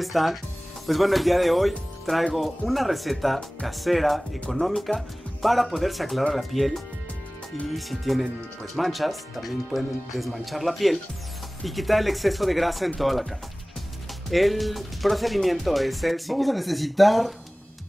¿Cómo están? Pues bueno, el día de hoy traigo una receta casera, económica, para poderse aclarar la piel y si tienen pues manchas, también pueden desmanchar la piel y quitar el exceso de grasa en toda la cara. El procedimiento es el Vamos a necesitar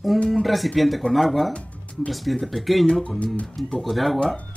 un recipiente con agua, un recipiente pequeño con un poco de agua,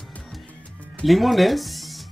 limones,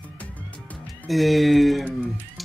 eh,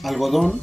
algodón,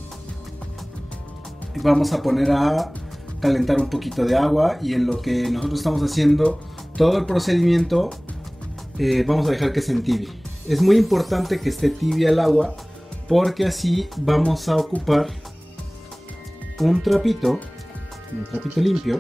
vamos a poner a calentar un poquito de agua y en lo que nosotros estamos haciendo todo el procedimiento eh, vamos a dejar que se entibie. Es muy importante que esté tibia el agua porque así vamos a ocupar un trapito, un trapito limpio.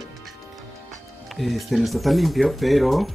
Este no está tan limpio, pero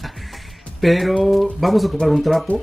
pero vamos a ocupar un trapo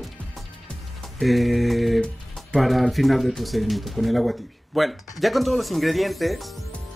eh, para el final del procedimiento con el agua tibia. Bueno, ya con todos los ingredientes,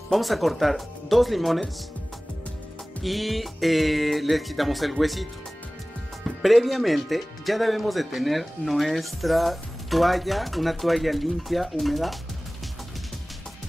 vamos a cortar dos limones y eh, les quitamos el huesito. Previamente ya debemos de tener nuestra toalla, una toalla limpia, húmeda,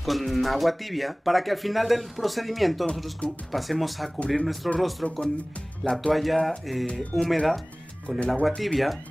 con agua tibia, para que al final del procedimiento nosotros pasemos a cubrir nuestro rostro con la toalla eh, húmeda, con el agua tibia,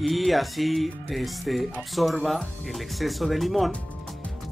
y así este, absorba el exceso de limón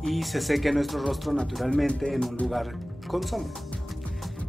y se seque nuestro rostro naturalmente en un lugar con sombra.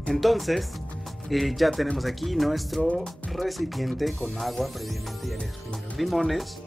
Entonces, eh, ya tenemos aquí nuestro recipiente con agua, previamente ya le exprimí los limones.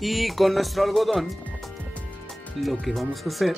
Y con nuestro algodón, lo que vamos a hacer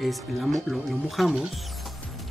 es lo, mojamos,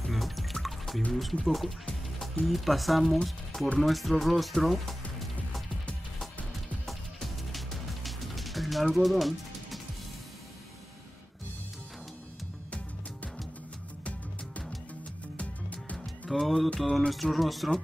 ¿no? un poco y pasamos por nuestro rostro el algodón todo, todo nuestro rostro.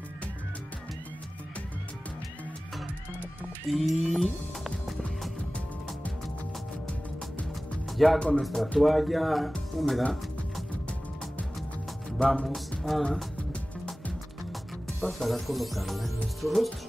Y ya con nuestra toalla húmeda vamos a pasar a colocarla en nuestro rostro.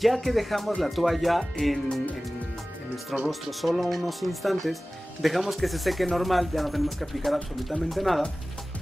Ya que dejamos la toalla en, en nuestro rostro solo unos instantes, dejamos que se seque normal, ya no tenemos que aplicar absolutamente nada.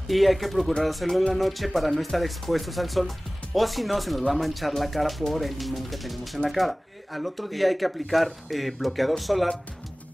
Y hay que procurar hacerlo en la noche para no estar expuestos al sol o si no se nos va a manchar la cara por el limón que tenemos en la cara. Al otro día hay que aplicar eh, bloqueador solar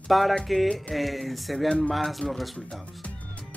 para que eh, se vean más los resultados.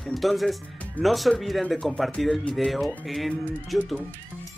Entonces, no se olviden de compartir el video en YouTube,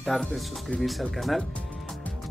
dar de suscribirse al canal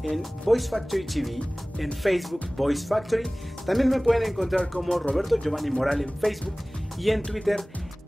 en Voice Factory TV, en Facebook Voice Factory. También me pueden encontrar como Roberto Giovanni Moral en Facebook y en Twitter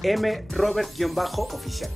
mrobert-oficial.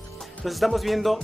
Nos estamos viendo.